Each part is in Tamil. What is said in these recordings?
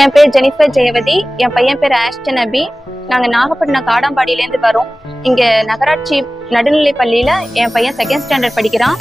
என் பேர் ஜெனிஃபர் ஜெயவதி என் பையன் பேர் ஆஷ்டன் அபி நாங்கள் நாகப்பட்டினம் காடாம்பாடியிலேருந்து வரோம். இங்கே நகராட்சி நடுநிலைப் பள்ளியில் என் பையன் செகண்ட் ஸ்டாண்டர்ட் படிக்கிறான்.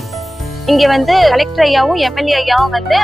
இங்கே வந்து கலெக்டர் ஐயாவும் எம்எல்ஏ ஐயாவும் வந்து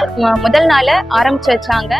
முதல் நாள் ஆரம்பிச்சு வச்சாங்க.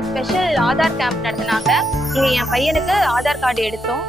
இங்க ஸ்பெஷல் ஆதார் கேம்ப் நடத்தினாங்க. இங்க என் பையனுக்கு ஆதார் கார்டு எடுத்தோம்.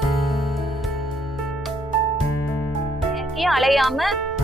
எங்கேயும் அலையாம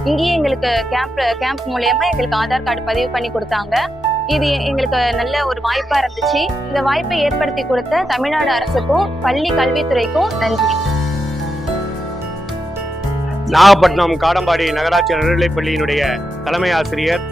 இங்கேயே எங்களுக்கு கேம்ப் கேம்ப் மூலியமா எங்களுக்கு ஆதார் கார்டு பதிவு பண்ணி கொடுத்தாங்க. இது எங்களுக்கு நல்ல ஒரு வாய்ப்பா இருந்துச்சு. இந்த வாய்ப்பை ஏற்படுத்தி கொடுத்த தமிழ்நாடு அரசுக்கும் பள்ளி கல்வித்துறைக்கும் நன்றி. நாகப்பட்டினம் காடம்பாடி நகராட்சி நடுநிலைப்பள்ளியினுடைய தலைமை ஆசிரியர்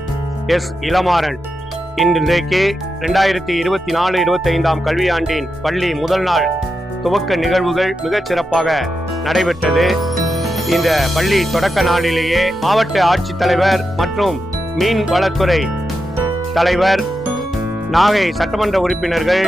எஸ் இளமாறன். இன்றைக்கு ரெண்டாயிரத்தி இருபத்தி நாலு இருபத்தி ஐந்தாம் கல்வியாண்டின் பள்ளி முதல் நாள் துவக்க நிகழ்வுகள் மிகச் சிறப்பாக நடைபெற்றது. இந்த பள்ளி தொடக்க நாளிலேயே மாவட்ட ஆட்சித்தலைவர் மற்றும் மீன் வளத்துறை தலைவர் நாகை சட்டமன்ற உறுப்பினர்கள்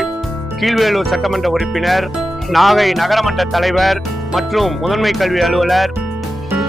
கீழ்வேலூர் சட்டமன்ற உறுப்பினர் நாகை நகரமன்ற தலைவர் மற்றும் முதன்மை கல்வி அலுவலர்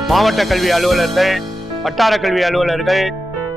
மாவட்ட கல்வி அலுவலர்கள் வட்டார கல்வி அலுவலர்கள்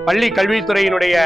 பள்ளி கல்வித்துறையினுடைய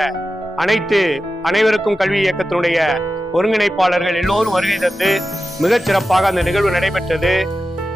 அனைத்து அனைவருக்கும் கல்வி இயக்கத்தினுடைய ஒருங்கிணைப்பாளர்கள் எல்லோரும் வருகை தந்து மிகச் சிறப்பாக அந்த நிகழ்வு நடைபெற்றது.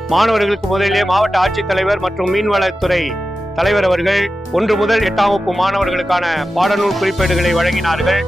மாணவர்களுக்கு முதலிலே மாவட்ட ஆட்சித்தலைவர் மற்றும் மீன்வளத்துறை தலைவர் அவர்கள் ஒன்று முதல் எட்டாம் வகுப்பு மாணவர்களுக்கான பாடநூல் குறிப்பேடுகளை வழங்கினார்கள்.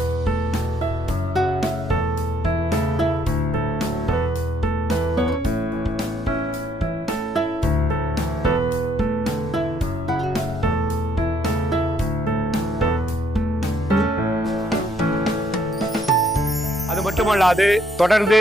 மட்டுமல்லாது தொடர்ந்து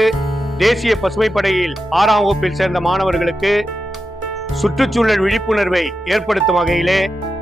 தேசிய பசுமைப்படையில் ஆறாம் வகுப்பில் சேர்ந்த மாணவர்களுக்கு சுற்றுச்சூழல் விழிப்புணர்வை ஏற்படுத்தும் வகையிலே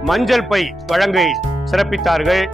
மஞ்சள் பை வழங்கை சிறப்பித்தார்கள்.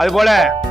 அதுபோல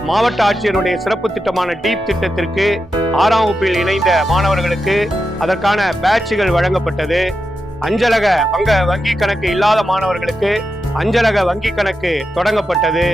மாவட்ட ஆட்சியருடைய சிறப்பு திட்டமான டீப் திட்டத்திற்கு ஆறாம் வகுப்பில் இணைந்த மாணவர்களுக்கு அதற்கான பேட்சுகள் வழங்கப்பட்டது. அஞ்சலக வங்க வங்கி கணக்கு இல்லாத மாணவர்களுக்கு அஞ்சலக வங்கி கணக்கு தொடங்கப்பட்டது.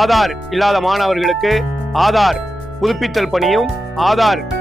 ஆதார் இல்லாத மாணவர்களுக்கு ஆதார் புதுப்பித்தல் பணியும் ஆதார்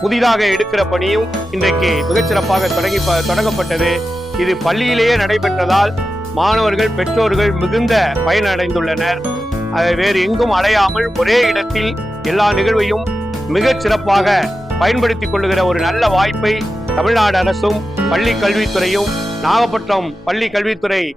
புதிதாக எடுக்கிற பணியும் இன்றைக்கு மிகச்சிறப்பாக தொடங்கி ப- தொடங்கப்பட்டது. இது பள்ளியிலேயே நடைபெற்றதால் மாணவர்கள் பெற்றோர்கள் மிகுந்த பயனடைந்துள்ளனர். அதை வேறு எங்கும் அலையாமல் ஒரே இடத்தில் எல்லா நிகழ்வையும் மிகச் சிறப்பாக பயன்படுத்திக் கொள்ளுகிற ஒரு நல்ல வாய்ப்பை தமிழ்நாடு அரசும் பள்ளி கல்வித்துறையும் நாகப்பட்டினம் பள்ளி கல்வித்துறை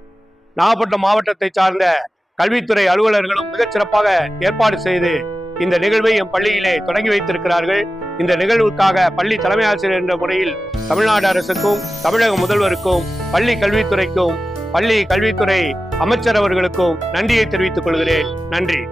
நாகப்பட்டினம் மாவட்டத்தை சார்ந்த கல்வித்துறை அலுவலர்களும் மிகச் சிறப்பாக ஏற்பாடு செய்து இந்த நிகழ்வை எம் பள்ளியிலே தொடங்கி வைத்திருக்கிறார்கள். இந்த நிகழ்வுக்காக பள்ளி தலைமை ஆசிரியர் என்ற முறையில் தமிழ்நாடு அரசுக்கும் தமிழக முதல்வருக்கும் பள்ளி கல்வித்துறைக்கும் பள்ளி கல்வித்துறை அமைச்சர் அவர்களுக்கும் நன்றியை தெரிவித்துக் கொள்கிறேன். நன்றி.